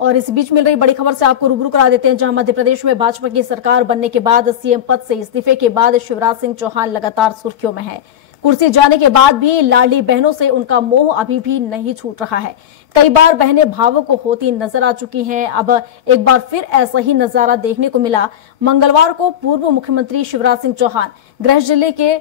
और इस बीच मिल रही बड़ी खबर से आपको रूबरू करा देते हैं जहाँ मध्य प्रदेश में भाजपा की सरकार बनने के बाद सीएम पद से इस्तीफे के बाद शिवराज सिंह चौहान लगातार सुर्खियों में है। कुर्सी जाने के बाद भी लाडली बहनों से उनका मोह अभी भी नहीं छूट रहा है। कई बार बहनें भावुक होती नज़र आ चुकी हैं। अब एक बार फिर ऐसा ही नज़ारा देखने को मिला। मंगलवार को पूर्व मुख्यमंत्री शिवराज सिंह चौहान गृह ज़िले के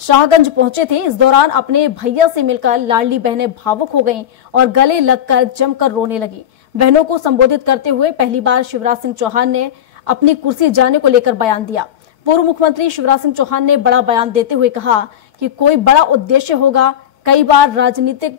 शाहगंज पहुँचे थे। इस दौरान अपने भैया से मिलकर लाडली बहनें भावुक हो गईं और गले लगकर जमकर रोने लगी। बहनों को संबोधित करते हुए पहली बार शिवराज सिंह चौहान ने अपनी कुर्सी जाने को लेकर बयान दिया। पूर्व मुख्यमंत्री शिवराज सिंह चौहान ने बड़ा बयान देते हुए कहा कि कोई बड़ा उद्देश्य होगा, कई बार राजनीतिक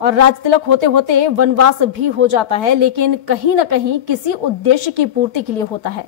और राजतिलक होते होते वनवास भी हो जाता है, लेकिन कहीं ना कहीं किसी उद्देश्य की पूर्ति के लिए होता है।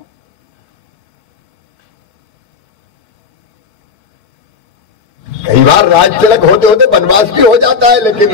कई बार राज तिलक होते होते वनवास भी हो जाता है, लेकिन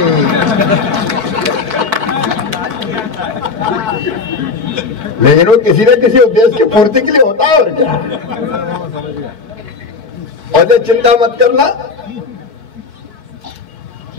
लेकिन वो किसी न किसी उद्देश्य की पूर्ति के लिए होता है और क्या? और चिंता मत करना,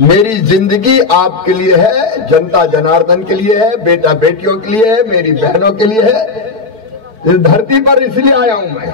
मेरी ज़िंदगी आपके लिए है, जनता जनार्दन के लिए है, बेटा बेटियों के लिए है, मेरी बहनों के लिए है। इस धरती पर इसलिए आया हूँ मैं,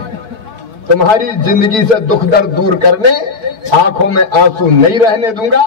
तुम्हारी ज़िंदगी से दुख दर्द दूर करने, आँखों में आँसू नहीं रहने दूँगा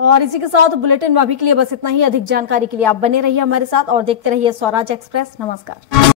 और इसी के साथ बुलेटिन में अभी के लिए बस इतना ही। अधिक जानकारी के लिए आप बने रहिए हमारे साथ और देखते रहिए स्वराज एक्सप्रेस। नमस्कार।